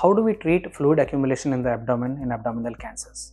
How do we treat fluid accumulation in the abdomen in abdominal cancers?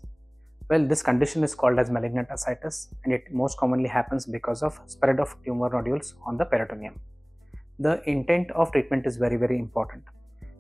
Well, this condition is called as malignant ascites and it most commonly happens because of spread of tumor nodules on the peritoneum. The intent of treatment is very, very important.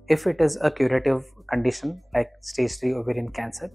If it is a curative condition like stage 3 ovarian cancer,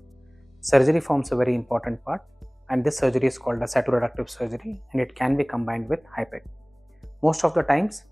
surgery forms a very important part and this surgery is called a cytoreductive surgery and it can be combined with HIPEC. Most of the times,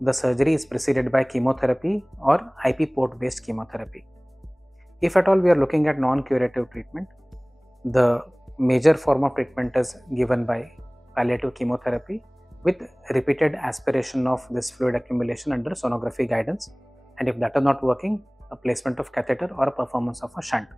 the surgery is preceded by chemotherapy or IP port based chemotherapy. If at all we are looking at non curative treatment, the major form of treatment is given by palliative chemotherapy with repeated aspiration of this fluid accumulation under sonography guidance. And if that is not working a placement of catheter or a performance of a shunt.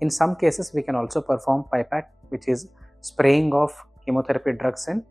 In some cases we can also perform pipac which is spraying of chemotherapy drugs in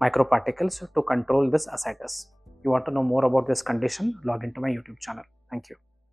microparticles to control this ascites you want to know more about this condition log into my youtube channel. Thank you